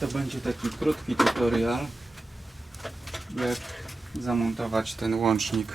To będzie taki krótki tutorial, jak zamontować ten łącznik,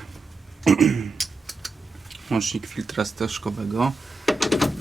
łącznik filtra steczkowego.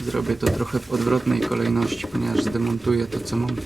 Zrobię to trochę w odwrotnej kolejności, ponieważ zdemontuję to, co mam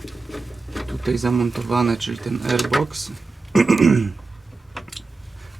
tutaj zamontowane, czyli ten airbox.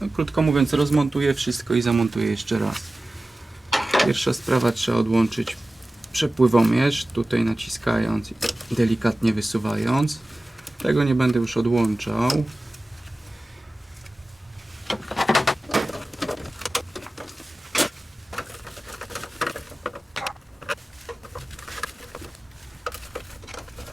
No, krótko mówiąc, rozmontuję wszystko i zamontuję jeszcze raz. Pierwsza sprawa, trzeba odłączyć przepływomierz, tutaj naciskając i delikatnie wysuwając. Tego nie będę już odłączał.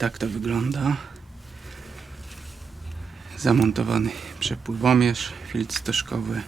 Tak to wygląda. Zamontowany przepływomierz, filtr stożkowy.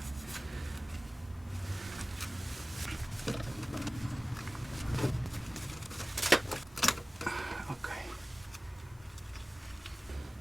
Okej.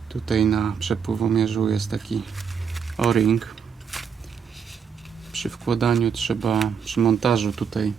Tutaj na przepływomierzu jest taki o-ring przy wkładaniu trzeba, przy montażu tutaj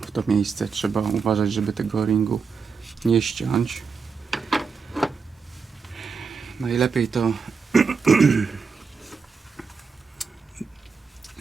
w to miejsce trzeba uważać, żeby tego ringu nie ściąć. Najlepiej to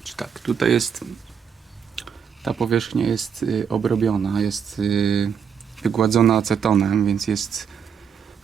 czy tak, tutaj jest ta powierzchnia jest y, obrobiona, jest y, wygładzona acetonem, więc jest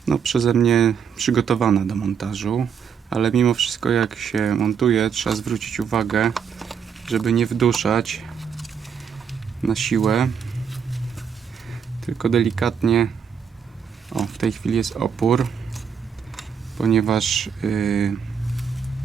no, przeze mnie przygotowana do montażu ale mimo wszystko jak się montuje trzeba zwrócić uwagę żeby nie wduszać na siłę. Tylko delikatnie o w tej chwili jest opór ponieważ yy,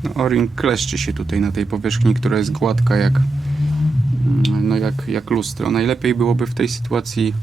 no, o-ring kleszczy się tutaj na tej powierzchni która jest gładka jak mm, no jak, jak lustro najlepiej byłoby w tej sytuacji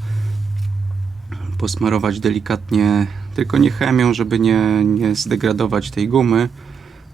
posmarować delikatnie tylko nie chemią, żeby nie, nie zdegradować tej gumy,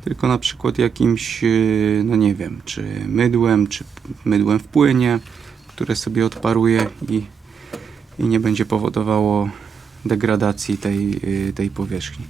tylko na przykład jakimś, yy, no nie wiem, czy mydłem, czy mydłem w płynie, które sobie odparuje i, i nie będzie powodowało degradacji tej, yy, tej powierzchni.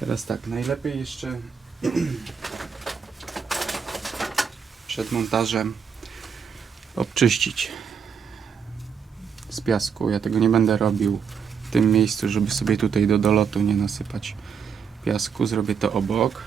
Teraz tak, najlepiej jeszcze przed montażem obczyścić z piasku. Ja tego nie będę robił w tym miejscu, żeby sobie tutaj do dolotu nie nasypać piasku. Zrobię to obok.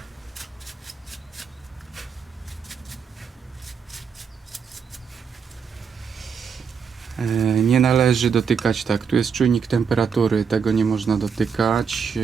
E, Nie należy dotykać tak. Tu jest czujnik temperatury, tego nie można dotykać.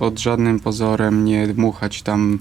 Pod żadnym pozorem nie dmuchać tam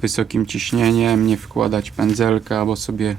wysokim ciśnieniem, nie wkładać pędzelka, bo sobie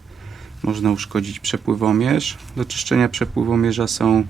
można uszkodzić przepływomierz. Do czyszczenia przepływomierza są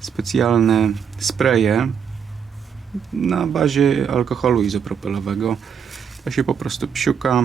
specjalne spreje na bazie alkoholu izopropylowego. To się po prostu psiuka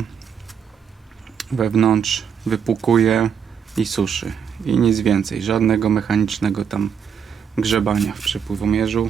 wewnątrz, wypłukuje i suszy. I nic więcej, żadnego mechanicznego tam grzebania w przepływomierzu.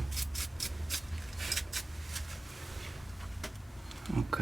Ok.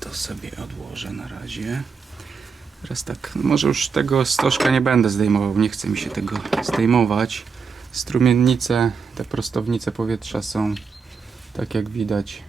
To sobie odłożę na razie. Teraz tak, może już tego stożka nie będę zdejmował, nie chce mi się tego zdejmować. Strumiennice, te prostownice powietrza są, tak jak widać,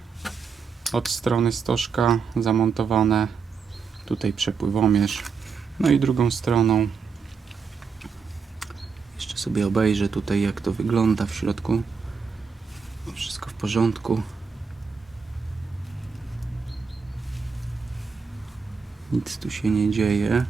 od strony stożka zamontowane. Tutaj przepływomierz. No i drugą stroną. Jeszcze sobie obejrzę tutaj, jak to wygląda w środku. Wszystko w porządku. Nic tu się nie dzieje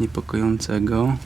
niepokojącego.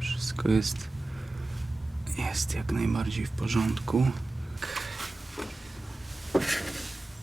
Wszystko jest jest jak najbardziej w porządku.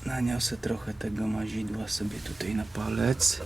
Naniosę trochę tego mazidła sobie tutaj na palec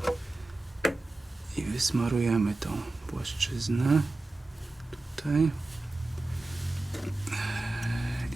i wysmarujemy tą płaszczyznę tutaj.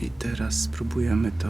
I teraz spróbujemy to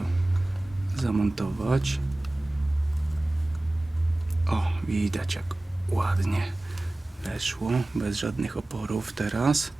zamontować. O, widać jak ładnie weszło, bez żadnych oporów teraz.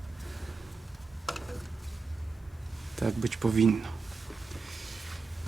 Tak być powinno.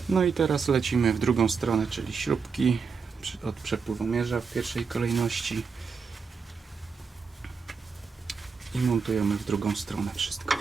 No i teraz lecimy w drugą stronę, czyli śrubki od przepływomierza w pierwszej kolejności i montujemy w drugą stronę wszystko.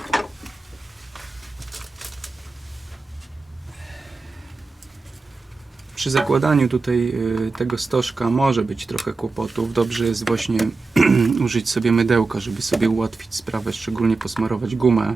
Przy zakładaniu tutaj y, tego stożka może być trochę kłopotów. Dobrze jest właśnie użyć sobie mydełka, żeby sobie ułatwić sprawę, szczególnie posmarować gumę.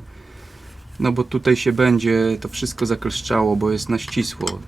No bo tutaj się będzie to wszystko zakleszczało, bo jest na ścisło.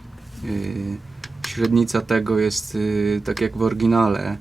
Yy, Średnica tego jest yy, tak jak w oryginale.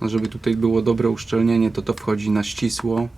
No żeby tutaj było dobre uszczelnienie, to to wchodzi na ścisło.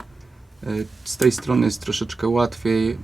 Z tej strony jest troszeczkę łatwiej.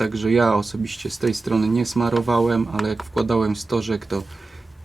Także ja osobiście z tej strony nie smarowałem, ale jak wkładałem stożek, to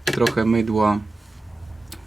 trochę mydła.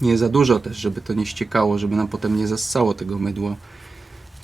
Nie za dużo też, żeby to nie ściekało, żeby nam potem nie zassało tego mydła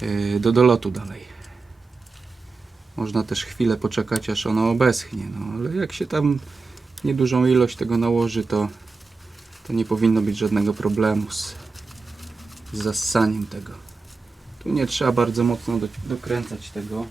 yy, do dolotu dalej. Można też chwilę poczekać, aż ono obeschnie, no ale jak się tam niedużą ilość tego nałoży, to, to nie powinno być żadnego problemu z, z zassaniem tego. Tu nie trzeba bardzo mocno do, dokręcać tego.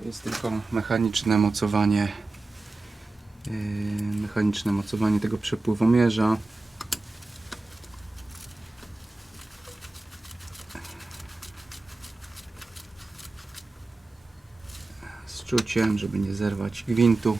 To jest tylko mechaniczne mocowanie yy, mechaniczne mocowanie tego przepływomierza. z czuciem, żeby nie zerwać gwintu.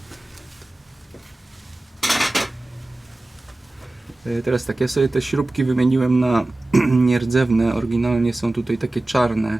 E, Teraz tak, ja sobie te śrubki wymieniłem na nierdzewne. Oryginalnie są tutaj takie czarne,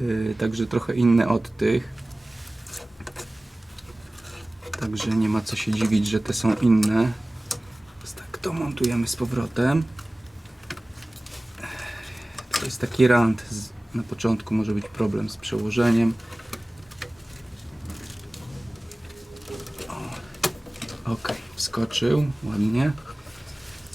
e, także trochę inne od tych. Także nie ma co się dziwić, że te są inne. Tak, to montujemy z powrotem. To jest taki rand. Na początku może być problem z przełożeniem. Ok, wskoczył ładnie.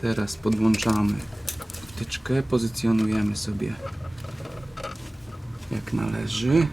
Teraz podłączamy wtyczkę, pozycjonujemy sobie jak należy.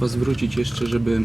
Trzeba zwrócić jeszcze, żeby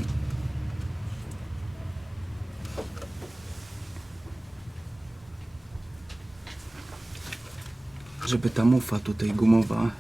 żeby ta mufa tutaj gumowa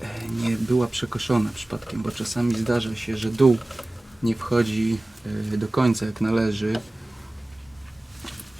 e, nie była przekoszona przypadkiem, bo czasami zdarza się, że dół nie wchodzi e, do końca jak należy.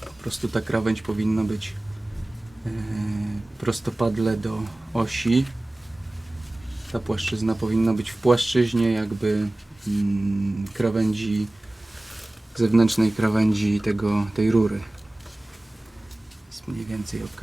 Po prostu ta krawędź powinna być e, prostopadle do osi. Ta płaszczyzna powinna być w płaszczyźnie jakby mm, krawędzi zewnętrznej krawędzi tego, tej rury. Jest mniej więcej ok.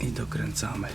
i dokręcamy.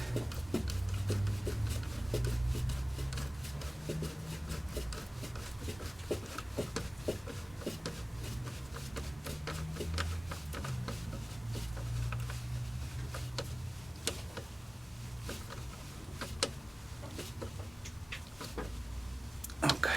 Ok,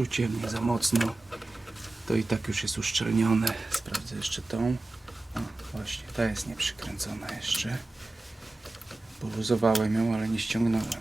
z czuciem nie za mocno. To i tak już jest uszczelnione. Sprawdzę jeszcze tą. O, właśnie, ta jest nieprzykręcona jeszcze. Poluzowałem ją, ale nie ściągnąłem.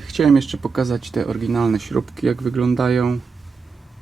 Chciałem jeszcze pokazać te oryginalne śrubki, jak wyglądają.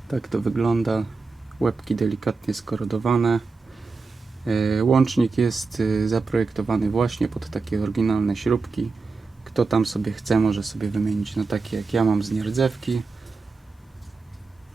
Tak to wygląda. Łebki delikatnie skorodowane. E, Łącznik jest e, zaprojektowany właśnie pod takie oryginalne śrubki. Kto tam sobie chce, może sobie wymienić na takie jak ja mam z nierdzewki.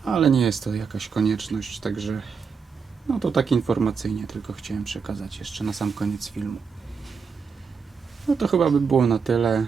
Ale nie jest to jakaś konieczność, także no to tak informacyjnie tylko chciałem przekazać jeszcze na sam koniec filmu. No to chyba by było na tyle.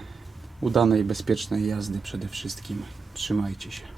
Udanej, bezpiecznej jazdy przede wszystkim. Trzymajcie się.